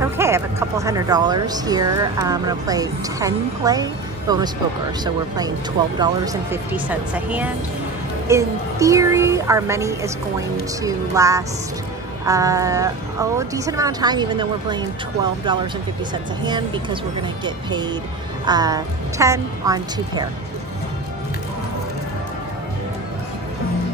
Okay, I have a couple hundred dollars here. Uh, I'm gonna play 10 play bonus poker. So we're playing $12.50 a hand. In theory, our money is going to last uh, oh, a decent amount of time, even though we're playing $12.50 a hand because we're gonna get paid uh, 10 on two pair.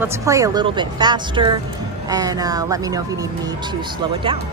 Let's play a little bit faster and uh, let me know if you need me to slow it down.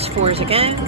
Those fours again.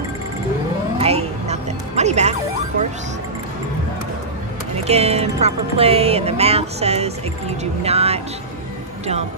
I, not the money back, of course. And again, proper play, and the math says you do not dump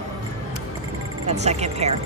that second pair.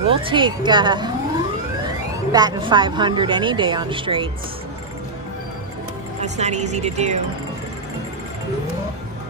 We'll take uh, batting 500 any day on straights. That's not easy to do.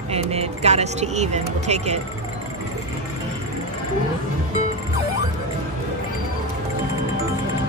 And it got us to even. We'll take it.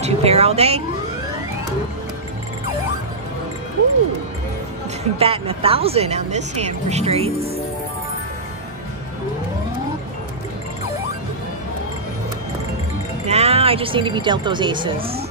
Two pair all day. Batting a thousand on this hand for straights. Now I just need to be dealt those aces.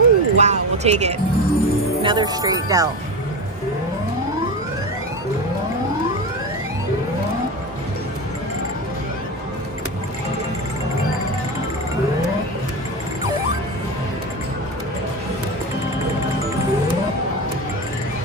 Ooh, wow, we'll take it. Another straight dealt.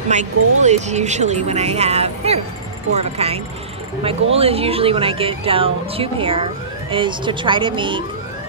My goal is usually when I have, there, four of a kind. My goal is usually when I get down two pair is to try to make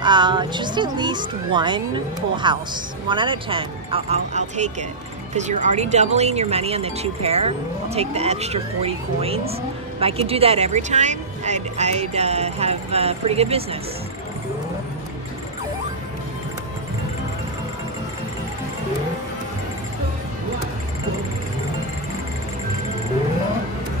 uh, just at least one full house, one out of 10. I'll, I'll, I'll take it because you're already doubling your money on the two pair. I'll take the extra 40 coins. If I could do that every time, I'd, I'd uh, have uh, pretty good business.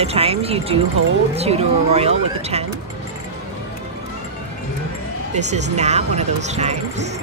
The times you do hold two to a royal with a 10. This is not one of those times.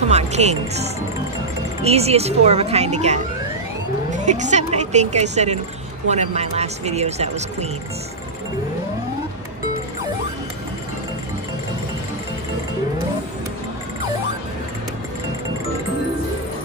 Come on, kings. Easiest four of a kind to get. Except I think I said in one of my last videos that was queens.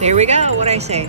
There we go, what I say.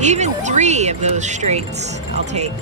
Even three of those straights I'll take.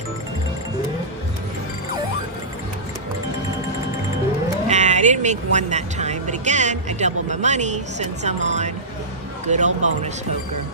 I didn't make one that time, but again, I doubled my money since I'm on good old bonus poker.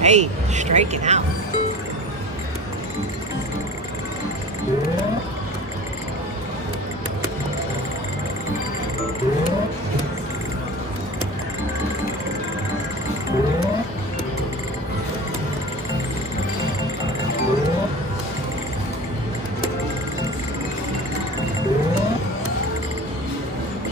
Hey, striking out.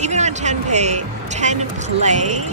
Even on 10 pay, 10 play,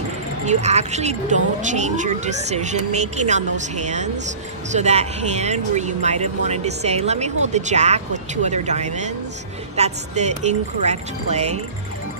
you actually don't change your decision making on those hands. So that hand where you might have wanted to say, let me hold the jack with two other diamonds, that's the incorrect play.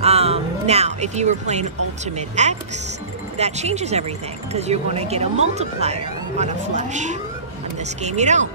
Um, now, if you were playing Ultimate X, that changes everything because you're going to get a multiplier on a flush. In this game, you don't.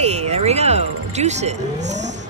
Hey, there we go. Deuces.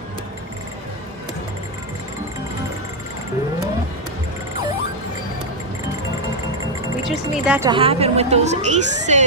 We just need that to happen with those aces.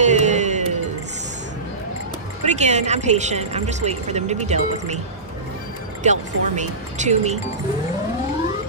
But again, I'm patient. I'm just waiting for them to be dealt with me. Dealt for me. To me.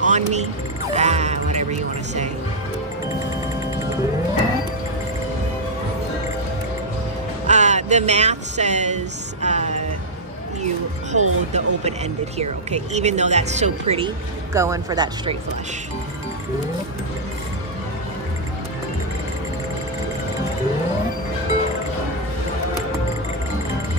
On me. Ah, whatever you want to say. The math says uh, you hold the open-ended here, okay? Even though that's so pretty, going for that straight flush.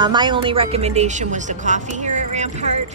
Uh, my only recommendation was the coffee here at Rampart.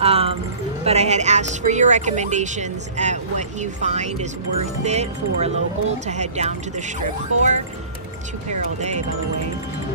um, but I had asked for your recommendations at what you find is worth it for a local to head down to the strip for. Two pair all day, by the way.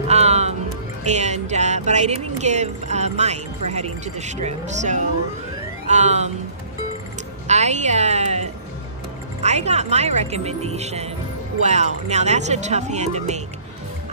Um, and uh, but I didn't give uh, mine for heading to the strip, so um, I uh, I got my recommendation. Wow, now that's a tough hand to make.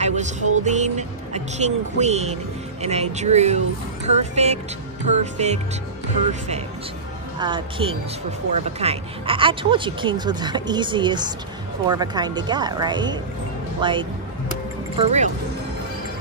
I was holding a king queen and I drew perfect, perfect, perfect uh, kings for four of a kind. I, I told you kings was the easiest four of a kind to get, right? Like, for real.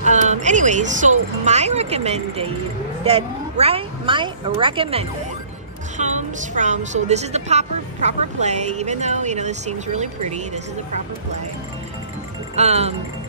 Um, anyways, so my recommended, that right, my recommended comes from, so this is the proper, proper play, even though, you know, this seems really pretty, this is the proper play. Um,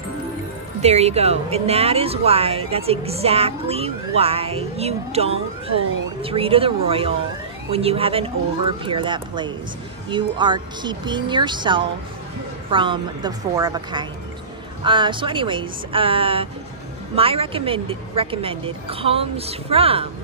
there you go. And that is why, that's exactly why you don't hold three to the royal when you have an over pair that plays. You are keeping yourself from the four of a kind. Uh, so anyways, uh, my recommended recommended comes from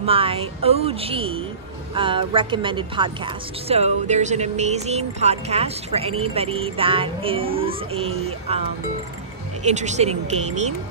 my OG uh, recommended podcast. So there's an amazing podcast for anybody that is a um, interested in gaming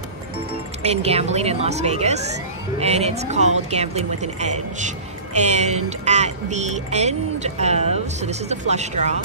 and gambling in Las Vegas, and it's called Gambling with an Edge. And at the end of, so this is the flush draw,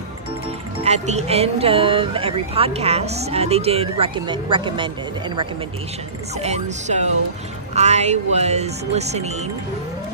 at the end of every podcast, uh, they did recommend recommended and recommendations. And so I was listening,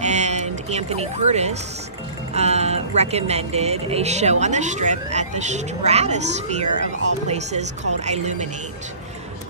and Anthony Curtis uh, recommended a show on the strip at the Stratosphere of all places called Illuminate.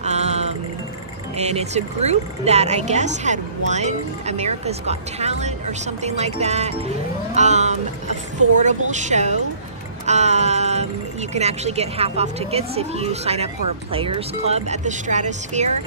Um, and it's a group that I guess had won America's Got Talent or something like that. Um, affordable show. Um, you can actually get half off tickets if you sign up for a players club at the Stratosphere.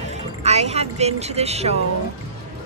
I have been to the show.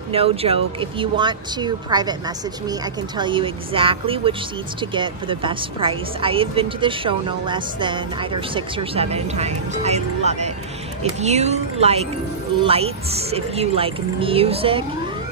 No joke. If you want to private message me, I can tell you exactly which seats to get for the best price. I have been to the show no less than either six or seven times. I love it. if you like lights, if you like music,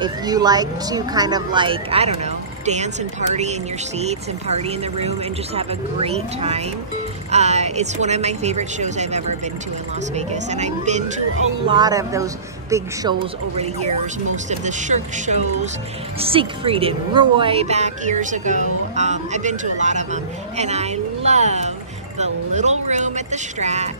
if you like to kind of like, I don't know, dance and party in your seats and party in the room and just have a great time. Uh, it's one of my favorite shows I've ever been to in Las Vegas. And I've been to a lot of those big shows over the years. Most of the Cirque shows, Siegfried and Roy back years ago. Um, I've been to a lot of them. And I love the little room at the Strat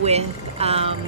with um,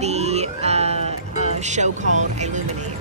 the uh, uh, show called Illuminate.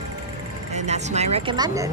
And that's my recommended.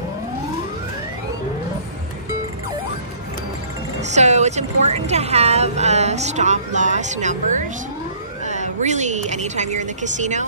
So it's important to have uh, stop loss numbers, uh, really anytime you're in the casino,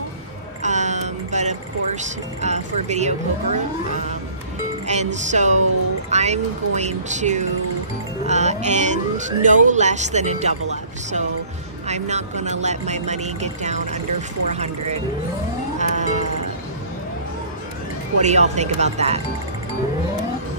um, but of course uh, for video poker. Um, and so I'm going to uh, end no less than a double up. So I'm not going to let my money get down under 400. Uh, what do y'all think about that?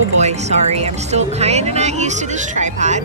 Oh boy, sorry. I'm still kind of not used to this tripod.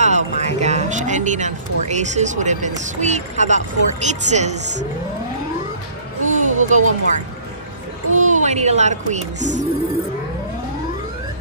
Oh my gosh, ending on four aces would have been sweet. How about four eights? I need a lot of queens.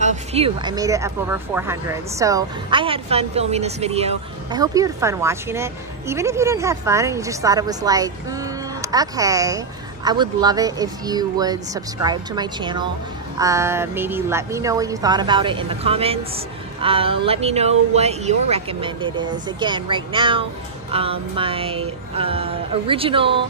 A few. I made it up over 400. So I had fun filming this video. I hope you had fun watching it. Even if you didn't have fun and you just thought it was like, mm, okay, I would love it if you would subscribe to my channel. Uh, maybe let me know what you thought about it in the comments. Uh, let me know what your recommended is. Again, right now, um, my uh, original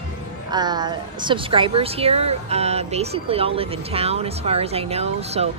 uh, subscribers here uh, basically all live in town as far as I know. So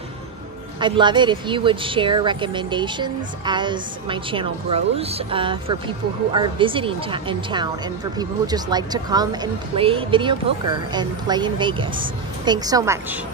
I'd love it if you would share recommendations as my channel grows uh, for people who are visiting in town and for people who just like to come and play video poker and play in Vegas. Thanks so much.